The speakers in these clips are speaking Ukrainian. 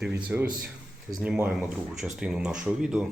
Дивіться, ось знімаємо другу частину нашого відео.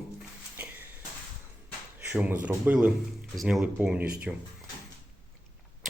Що ми зробили? Зняли повністю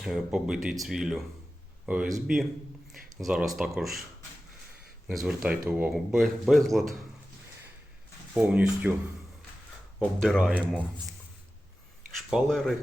е, побитий цвіллю ОСБ. Зараз також не звертайте увагу безлад. Повністю обдираємо шпалери.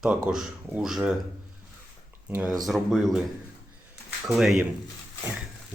Також уже е, зробили клеєм,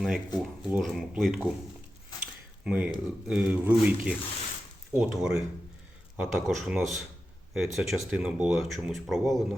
на яку ложимо плитку. Ми е, великі отвори, а також у нас е, ця частина була чомусь провалена.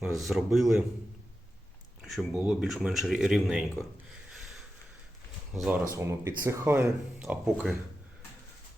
Зробили, щоб було більш-менш рівненько. Зараз воно підсихає, а поки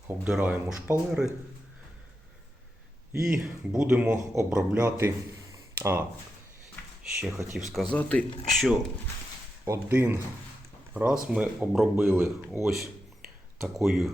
обдираємо шпалери і будемо обробляти. А, ще хотів сказати, що один раз ми обробили ось такою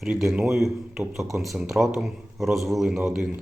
рідиною, тобто концентратом. Розвели на 1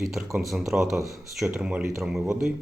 літр концентрата з 4 літрами води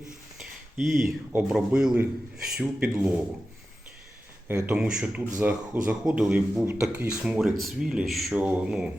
і обробили всю підлогу. Е, Тому що тут заходили і був такий сморід цвілі, що ну,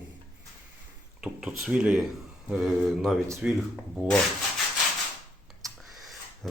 тобто цвілі, е, навіть цвіль була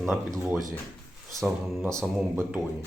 на підлозі, на самому бетоні.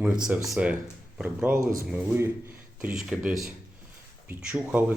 Ми це все прибрали, змили, трішки десь підчухали.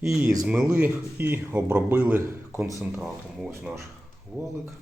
І змили і обробили концентратом. Ось наш волик.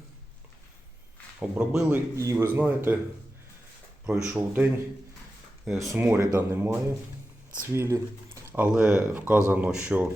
Обробили, і ви знаєте, пройшов день, е, сморіда немає цвілі, але вказано, що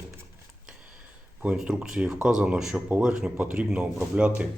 по інструкції вказано, що поверхню потрібно обробляти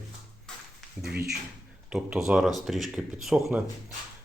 двічі. Тобто зараз трішки підсохне.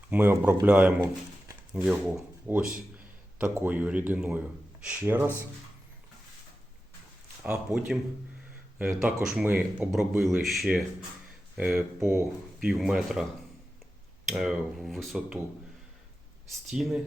Ми обробляємо його ось такою рідиною ще раз. А потім е, також ми обробили ще е, по пів метра е, в висоту стіни,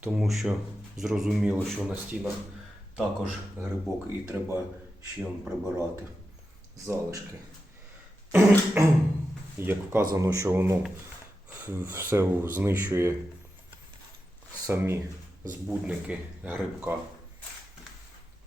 тому що зрозуміло, що на стінах також грибок і треба ще прибирати залишки. Як вказано, що воно все знищує самі збудники грибка.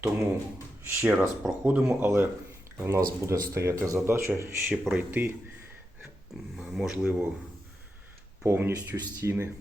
Тому ще раз проходимо, але в нас буде стояти задача ще пройти, можливо, повністю стіни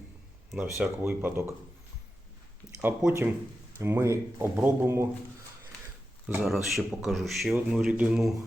на всяк випадок. А потім ми обробимо. Зараз ще покажу ще одну рідину.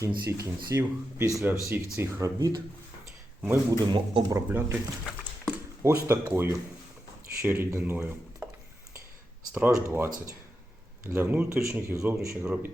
В кінці кінців, після всіх цих робіт, ми будемо обробляти ось такою ще рідиною. Страж 20 для внутрішніх і зовнішніх робіт.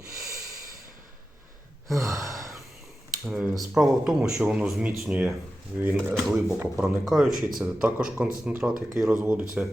Е, Справа в тому, що воно зміцнює, він глибоко проникаючий. Це також концентрат, який розводиться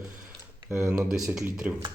е, на 10 літрів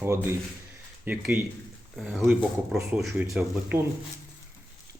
води, який е, глибоко просочується в бетон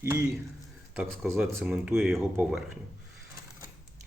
і, так сказати, цементує його поверхню,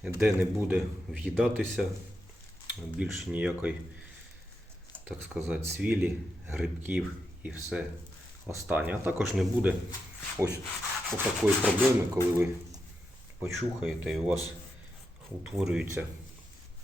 де не буде в'їдатися більше ніякої, так сказати, свілі, грибків і все останнє. А також не буде ось такої проблеми, коли ви почухаєте і у вас утворюється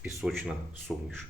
пісочна суміш.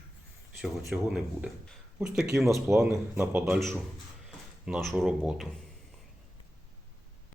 Всього цього не буде. Ось такі у нас плани на подальшу нашу роботу.